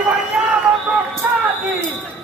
Ivanhava Cortades!